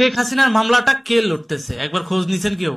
শেখ হাসিনার মামলাটা কে লড়তেছে? একবার খোঁজ নিছেন কেউ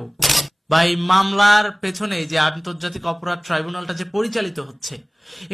বা এই মামলার পেছনে যে আন্তর্জাতিক অপরাধ ট্রাইব্যুনালটা যে পরিচালিত হচ্ছে,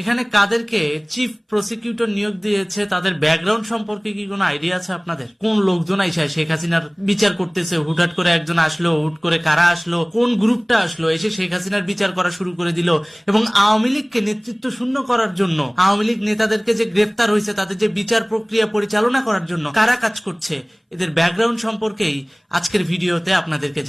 এখানে কাদেরকে চিফ প্রসিকিউটর নিয়োগ দিয়েছে, তাদের ব্যাকগ্রাউন্ড সম্পর্কে কি কোনো আইডিয়া আছে আপনাদের? কোন লোকজন আইসা, শেখ হাসিনার বিচার করতেছে, হুটহাট করে একজন আসলো, হুট করে কারা আসলো, কোন গ্রুপটা আসলো, এসে শেখ হাসিনার বিচার করা শুরু করে দিল এবং আওয়ামী লীগকে নেতৃত্ব শূন্য করার জন্য, আওয়ামী লীগ নেতাদেরকে যে গ্রেপ্তার হয়েছে, তাদের যে বিচার প্রক্রিয়া পরিচালনা করার জন্য কারা কাজ করছে, এদের ব্যাকগ্রাউন্ড সম্পর্কেই আজকের ভিডিওতে আপনাদেরকে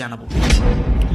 জানাব।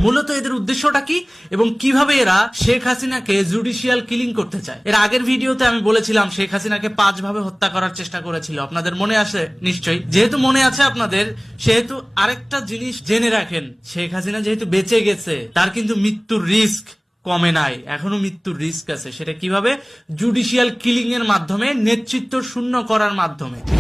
মূলত এদের উদ্দেশ্যটা কি এবং কীভাবে এরা শেখ হাসিনাকে জুডিশিয়াল কিলিং করতে চায়? এর আগের ভিডিওতে আমি বলেছিলাম শেখ হাসিনাকে পাঁচ ভাবে হত্যা করার চেষ্টা করেছিল। আপনাদের মনে আছে? নিশ্চয়ই। যেহেতু মনে আছে আপনাদের, সেহেতু আরেকটা জিনিস জেনে রাখেন। শেখ হাসিনা যেহেতু বেঁচে গেছে, তার কিন্তু মৃত্যুর রিস্ক কমে নাই। এখনও মৃত্যুর রিস্ক আছে। সেটা কীভাবে? জুডিশিয়াল কিলিং এর মাধ্যমে, নেতৃত্ব শূন্য করার মাধ্যমে।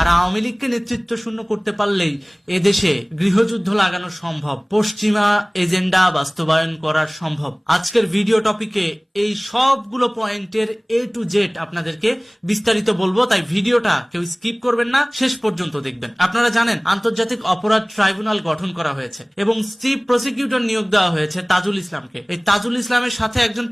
আর আওয়ামী লীগকে নেতৃত্ব শূন্য করতে পারলেই এদেশে গৃহযুদ্ধ লাগানো সম্ভব। পশ্চিমা এজেন্ডা বাস্তবায়ন করার সম্ভব। আজকের ভিডিও টপিকে এই সবগুলো পয়েন্টের এ টু জেড আপনাদেরকে বিস্তারিত বলব, তাই ভিডিওটা কেউ স্কিপ করবেন না, শেষ পর্যন্ত দেখবেন। আপনারা জানেন, আন্তর্জাতিক অপরাধ ট্রাইব্যুনাল গঠন করা হয়েছে এবং চিফ প্রসিকিউটর নিয়োগ দেওয়া হয়েছে তাজুল ইসলামকে। এই তাজুল ইসলামের সাথে একজন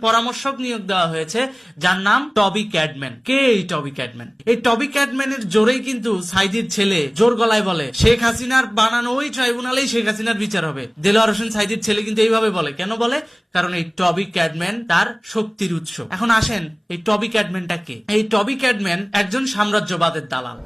পরামর্শক নিয়োগ দেওয়া হয়েছে, যার নাম টবি ক্যাডম্যান। কে এই টবি ক্যাডম্যান? এই টবি ক্যাডম্যানের জোরেই কিন্তু সাইদির ছেলে জোর গলায় বলে, শেখ হাসিনার বানানো ওই ট্রাইব্যুনালেই শেখ হাসিনার বিচার হবে। দেলোয়ার হোসেন সাইদির ছেলে কিন্তু এইভাবে বলে। কেন বলে? কারণ এই টবি ক্যাডম্যান তার শক্তির উৎস। এখন আসেন, এই টবি ক্যাডম্যানটা কে? এই টবি ক্যাডম্যান একজন সাম্রাজ্যবাদের দালাল।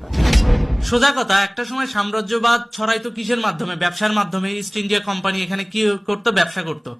সোজা কথা, একটা সময় সাম্রাজ্যবাদ ছড়াইতো কিসের মাধ্যমে? ব্যবসার মাধ্যমে। ইস্ট ইন্ডিয়া কোম্পানি এখানে কি করতো? ব্যবসা করতো।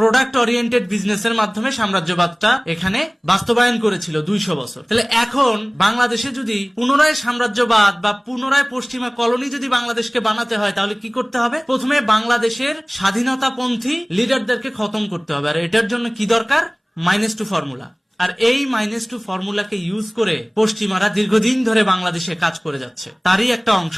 প্রোডাক্ট ওরিয়েন্টেড বিজনেসের মাধ্যমে সাম্রাজ্যবাদটা এখানে বাস্তবায়ন করেছিল দুইশো বছর। তাহলে এখন বাংলাদেশে যদি পুনরায় সাম্রাজ্যবাদ বা পুনরায় পশ্চিমা কলোনি যদি বাংলাদেশকে বানাতে হয়, তাহলে কি করতে হবে? প্রথমে বাংলাদেশের স্বাধীনতাপন্থী লিডারদেরকে খতম করতে হবে। আর এটার জন্য কি দরকার? মাইনাস টু ফর্মুলা আর এই মাইনাস টু ফর্মুলাকে ইউজ করে পশ্চিমারা দীর্ঘদিন ধরে বাংলাদেশে কাজ করে যাচ্ছে। তারই একটা অংশ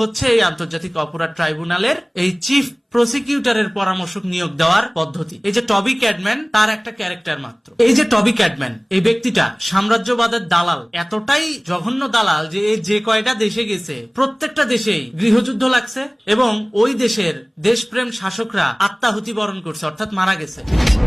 হচ্ছে এই আন্তর্জাতিক অপরাধ ট্রাইব্যুনালের এই চিফ প্রসিকিউটরের পরামর্শক নিয়োগ দেওয়ার পদ্ধতি। এই যে টবি ক্যাডম্যান, তার একটা ক্যারেক্টার মাত্র। এই যে টবি ক্যাডম্যান, এই ব্যক্তিটা সাম্রাজ্যবাদের দালাল। এতটাই জঘন্য দালাল যে এ যে কয়টা দেশে গেছে, প্রত্যেকটা দেশেই গৃহযুদ্ধ লাগছে এবং ওই দেশের দেশপ্রেম শাসকরা আত্মাহুতি বরণ করছে, অর্থাৎ মারা গেছে।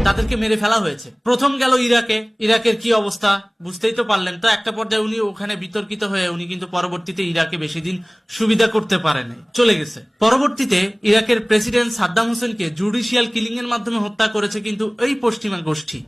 তাদেরকে মেরে ফেলা হয়েছে। প্রথম গেল ইরাকে। ইরাকের কি অবস্থা বুঝতেই তো পারলেন তো, একটা পর্যায়ে উনি ওখানে বিতর্কিত হয়ে উনি কিন্তু পরবর্তীতে ইরাকে বেশি দিন সুবিধা করতে পারেনি চলে গেছে। পরবর্তীতে ইরাকের প্রেসিডেন্ট সাদ্দাম হোসেনকে জুডিশিয়াল কিলিং এর মাধ্যমে হত্যা করেছে কিন্তু এই পশ্চিমা গোষ্ঠী।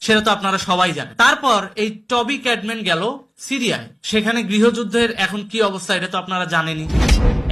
সেটা তো আপনারা সবাই জানেন। তারপর এই টবি ক্যাডম্যান গেল সিরিয়ায়। সেখানে গৃহযুদ্ধের এখন কি অবস্থা এটা তো আপনারা জানেনি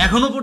এখনও